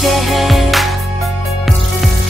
날 지치게 해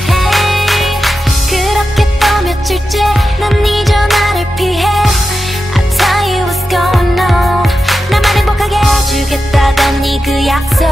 hey, 그렇게 또 며칠째 난 네 전화를 피해 I tell you what's going on 나만 행복하게 해주겠다던 네그 약속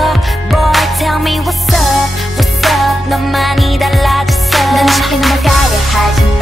Boy tell me what's up what's up? 넌 많이 달라졌어 난 쉽게 넘어가려 하지만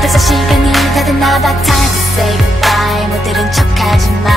벌써 시간이 다 됐나 봐 Time to say goodbye 못 들은 척하지마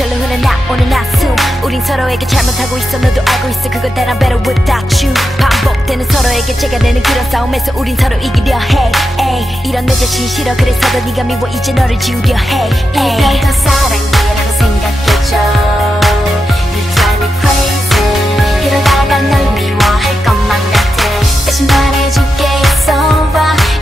절로 흘러나오는 나숨 우린 서로에게 잘못하고 있어. 너도 알고 있어. 그건 다 better without you. 반복되는 서로에게 제가 내는 그런 싸움에서 우린 서로 이기려 해. 에이, 이런 내 자신 싫어. 그래서 더 네가 미워. 이제 너를 지우려 해. 에이. 더 사랑이라고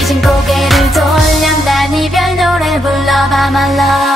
이젠 고개를 돌려. 난 이별 노래 불러봐 my love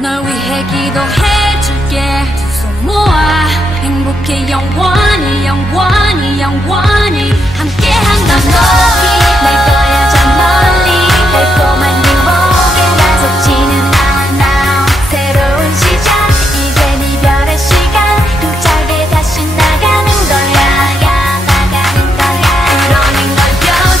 널 위해 기도해줄게. 두손 모아 행복해 영원히 영원히 영원히 함께한 건널